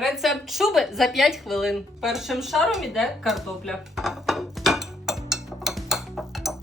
Рецепт шуби за 5 хвилин. Першим шаром іде картопля.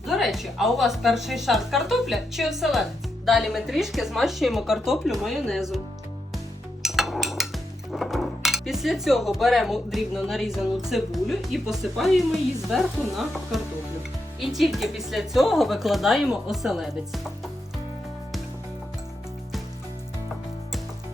До речі, а у вас перший шар картопля чи оселедець? Далі ми трішки змащуємо картоплю майонезом. Після цього беремо дрібно нарізану цибулю і посипаємо її зверху на картоплю. І тільки після цього викладаємо оселедець.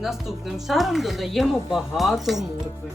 Наступним шаром додаємо багато моркви.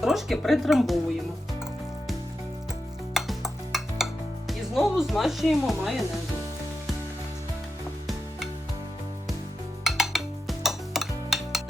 Трошки притрамбовуємо. І знову змащуємо майонезом.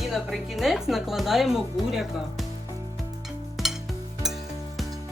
І наприкінець накладаємо буряка.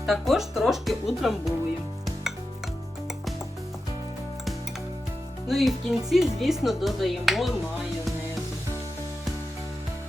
Також трошки утрамбовуємо. Ну і в кінці, звісно, додаємо майонез.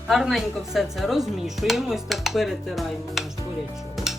Гарненько все це розмішуємо, ось так перетираємо наш бурячок.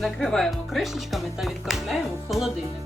Накриваємо кришечками та відправляємо в холодильник.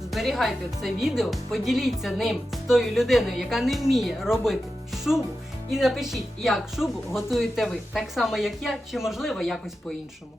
Зберігайте це відео, поділіться ним з тою людиною, яка не вміє робити шубу. І напишіть, як шубу готуєте ви, так само як я, чи можливо якось по-іншому.